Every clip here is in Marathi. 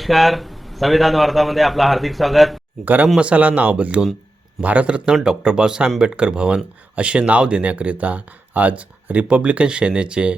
नमस्कार. संविधान वार्तामध्ये आपलं हार्दिक स्वागत. गरम मसाला नाव बदलून भारतरत्न डॉक्टर बाबासाहेब आंबेडकर भवन असे नाव देण्याकरिता आज रिपब्लिकन सेनेचे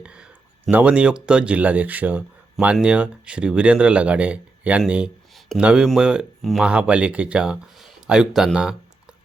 नवनियुक्त जिल्हाध्यक्ष मान्य श्री वीरेंद्र लगाडे यांनी नवी म महापालिकेच्या आयुक्तांना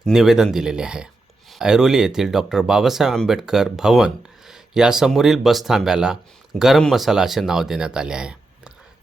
निवेदन दिलेले आहे. ऐरोली येथील डॉक्टर बाबासाहेब आंबेडकर भवन या समोरील बसथांब्याला गरम मसाला असे नाव देण्यात आले आहे.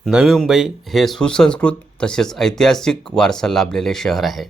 नवी मुंबई हे सुसंस्कृत तसेच ऐतिहासिक वारसा लाभलेले शहर आहे.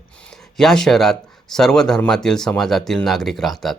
या शहरात सर्व धर्मातील समाजातील नागरिक राहतात.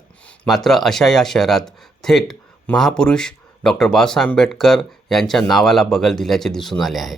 मात्र अशा या शहरात थेट महापुरुष डॉक्टर बाबासाहेब आंबेडकर यांच्या नावाला बगल दिल्याचे दिसून आले आहे.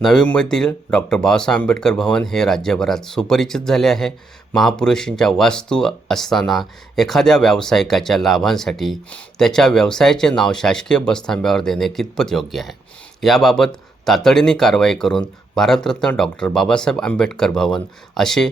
नवी मुंबईतील डॉक्टर बाबासाहेब आंबेडकर भवन हे राज्यभरात सुपरिचित झाले आहे. महापुरुषांच्या वास्तू असताना एखाद्या व्यावसायिकाच्या लाभांसाठी त्याच्या व्यवसायाचे नाव शासकीय बसथांब्यावर देणे कितपत योग्य आहे? याबाबत तातडीने कारवाई करून भारतरत्न डॉक्टर बाबासाहेब आंबेडकर भवन असे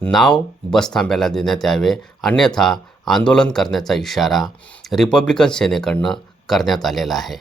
नाव बसथांब्याला देण्यात यावे अन्यथा आंदोलन करण्याचा इशारा रिपब्लिकन सेनेकडनं करण्यात आलेला आहे.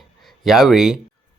यावेळी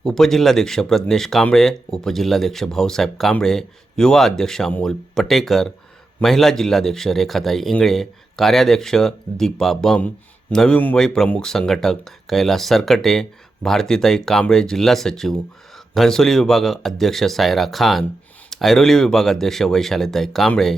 उपजिल्हाध्यक्ष प्रज्ञेश कांबळे उपजिल्हाध्यक्ष भाऊसाहेब कांबळे युवा अध्यक्ष अमोल पटेकर महिला जिल्हाध्यक्ष रेखाताई इंगळे कार्याध्यक्ष दीपा बम नवी मुंबई प्रमुख संघटक कैलास सरकटे भारतीताई कांबळे जिल्हा सचिव घनसोली विभाग अध्यक्ष सायरा खान ऐरोली विभाग अध्यक्ष वैशालीताई कांबळे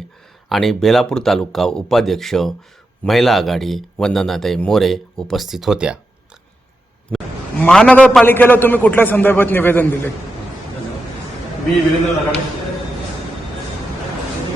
आणि बेलापूर तालुका उपाध्यक्ष महिला आघाडी वंदनाताई मोरे उपस्थित होत्या. महानगरपालिकेला तुम्ही कुठल्या संदर्भात निवेदन दिले? मी वीरेंद्र लगाडे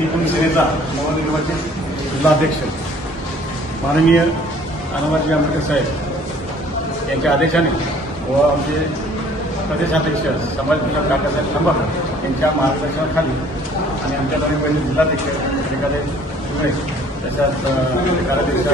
एकूण सेनेचा नवनिर्वाचित जिल्हाध्यक्ष. माननीय अनाबाजी आंबेडकर साहेब यांच्या आदेशाने व आमचे प्रदेशाध्यक्ष समाज विकास काकासाहेब खंबाकर यांच्या मार्गदर्शनाखाली आणि आमच्या दोन्ही पहिले जिल्हाध्यक्ष एखादे सुरे तशाच कार्याध्यक्ष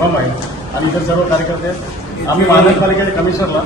बम आहे आणि इतर सर्व कार्यकर्ते आम्ही महानगरपालिकेच्या कमिशनरला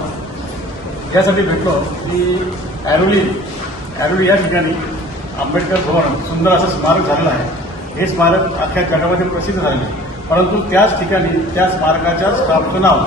यासाठी भेटलो. की ॲरोली ॲरोली या ठिकाणी आंबेडकर भवन सुंदर असं स्मारक झालेलं आहे. हे स्मारक अख्ख्या जगामध्ये प्रसिद्ध झाले आहे. परंतु त्याच ठिकाणी त्या स्मारकाच्या स्टाफचं नाव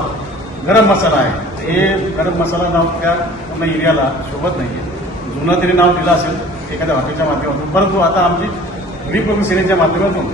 गरम मसाला आहे. हे गरम मसाला नाव त्या पूर्ण एरियाला शोभत नाही आहे जुनं तरी नाव दिलं असेल एखाद्या हॉटेलच्या माध्यमातून. परंतु आता आमची रिपब्लिक सेनेच्या माध्यमातून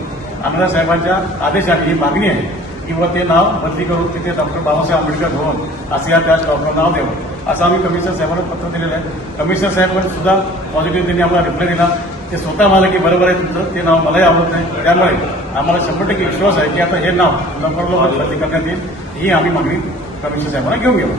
आमदार साहेबांच्या आदेशाने ही मागणी आहे किंवा ते नाव बदली करून तिथे डॉक्टर बाबासाहेब आंबेडकर भवन असं या त्या डॉक्टर नाव द्यावं. असं आम्ही कमिशनर साहेबांना पत्र दिलेलं आहे. कमिशनर साहेबांनी सुद्धा पॉझिटिव्ह त्यांनी आम्हाला रिप्लाय दिला. ते स्वतः मला की बरोबर आहे तुमचं ते नाव मलाही आवडत नाही. त्यामुळे आम्हाला शंभर टक्के विश्वास आहे की आता हे नाव लवकर लवकर बदली करण्यात येईल. ही आम्ही मागणी कमिशनर साहेबांना घेऊन गेलो.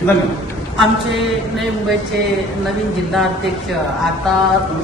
धन्यवाद. आमचे नवी मुंबईचे नवीन जिल्हा अध्यक्ष आता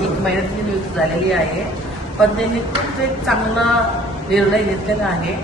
एक महिन्यातली नियुक्त झालेली आहे. पण त्यांनी खूप एक चांगला निर्णय घेतलेला आहे.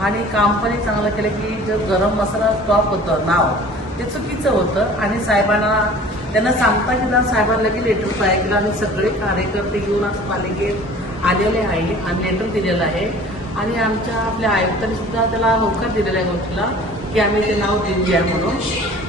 आणि काम पण चांगलं केलं की जो गरम मसाला स्टॉप होतं नाव ते चुकीचं होतं. आणि साहेबांना त्यांना सांगता की साहेबांना लगेच लेटर तयार केलं आणि सगळे कार्यकर्ते घेऊन आज पालिकेत आलेले आहे आणि लेटर दिलेलं आहे. आणि आमच्या आपल्या आयुक्तांनी सुद्धा त्याला होकार दिलेला आहे गोष्टीला की आम्ही ते नाव देऊया म्हणून.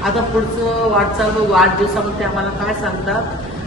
आता पुढचं वाटचाल बघू आठ दिवसामध्ये आम्हाला काय सांगतात.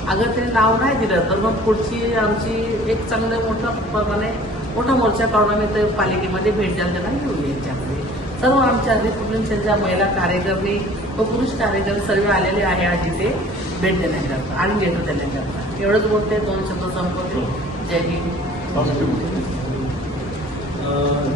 अगर त्यांनी नाव नाही दिलं तर मग पुढची आमची एक चांगलं मोठं प्रमाणे मोठा मोर्चा काढून आम्ही ते पालिकेमध्ये भेट द्याल त्यांना घेऊन यायच्यामध्ये सर्व आमच्या रिपब्लिक सेनेच्या महिला कार्यकर्ते व पुरुष कार्यकर्ते सर्व आलेले आहे आज इथे. भेट देण्याकरता आणि लेटर देण्याकरता एवढंच बोलते दोन शब्द संपवते. जय हिंद.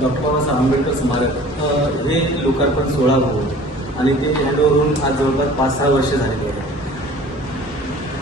डॉक्टर बाबासाहेब आंबेडकर स्मारक हे लोकार्पण सोहळा होतं. आणि ते हँडओव्हर आज जवळपास पाच सहा वर्ष झालेले आहेत.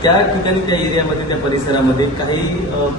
त्या ठिकाणी त्या एरियामध्ये त्या परिसरामध्ये काही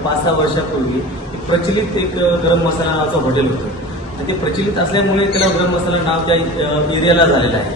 पाच सहा वर्षापूर्वी प्रचलित एक गरम मसाला नावाचं हॉटेल होतं. आणि ते प्रचलित असल्यामुळे त्याला गरम मसाला नाव त्या एरियाला झालेलं आहे.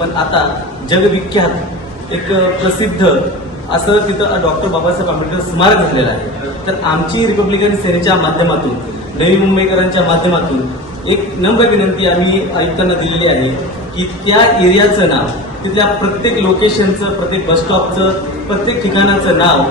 पण आता जगविख्यात एक प्रसिद्ध असं तिथं डॉक्टर बाबासाहेब आंबेडकर स्मारक झालेलं आहे. तर आमची रिपब्लिकन सेनेच्या माध्यमातून नवी मुंबईकरांच्या माध्यमातून एक नम्र विनंती आम्ही आयुक्तांना दिलेली आहे की त्या एरियाचं नाव तिथल्या प्रत्येक लोकेशनचं प्रत्येक बसस्टॉपचं प्रत्येक ठिकाणाचं नाव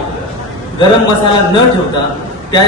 गरम मसाला न ठेवता त्या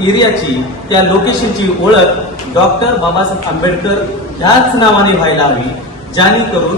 एरियाची त्या लोकेशनची ओळख डॉक्टर बाबासाहेब आंबेडकर ह्याच नावाने व्हायला हवी जाणीकरून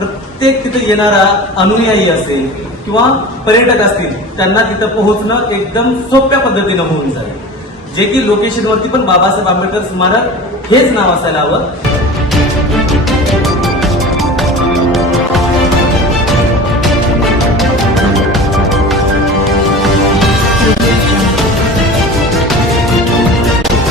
प्रत्येक तिथे येणारा अनुयायी असेल किंवा पर्यटक असतील त्यांना तिथं पोहोचणं एकदम सोप्या पद्धतीनं होऊन जाईल. जे की लोकेशनवरती पण बाबासाहेब आंबेडकर स्मारक हेच नाव असायला हवं.